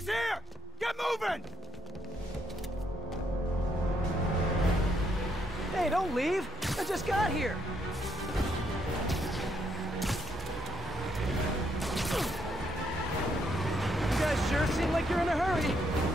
He's here! Get moving! Hey, don't leave! I just got here! You guys sure seem like you're in a hurry.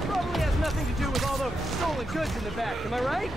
Probably has nothing to do with all the stolen goods in the back, am I right?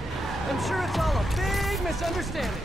I'm sure it's all a big misunderstanding.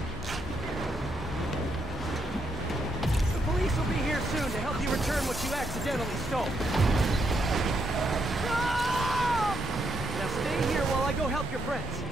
The police will be here soon to help you return what you accidentally stole. Now stay here while I go help your friends.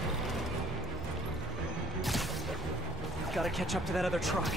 We've got to catch up to that other truck.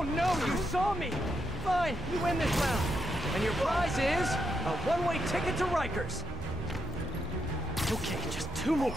Oh no, you saw me! Fine, you win this round. And your prize is a one-way ticket to Rikers. Okay, just two more.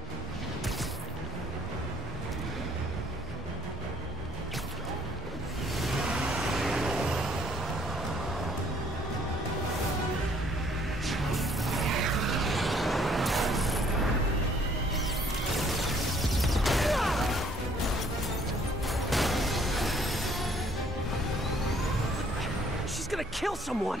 Gonna kill someone!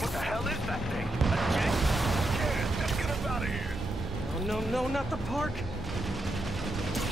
What the hell is that thing? A jet? Yeah, just get us out of here. Oh no, no, not the park!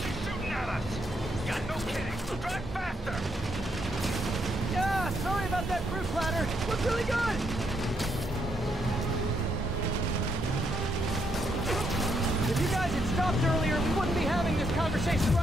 She's shooting at us. Yeah, no kidding. Drive faster. Yeah, sorry about that fruit platter. Looks really good! If you guys had stopped earlier, we wouldn't be having this conversation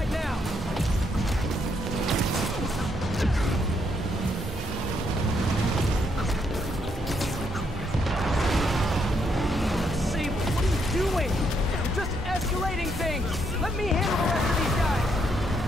thing! Let me handle the rest of these guys!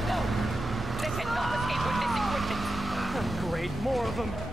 No! They cannot escape with this equipment! Great, more of them!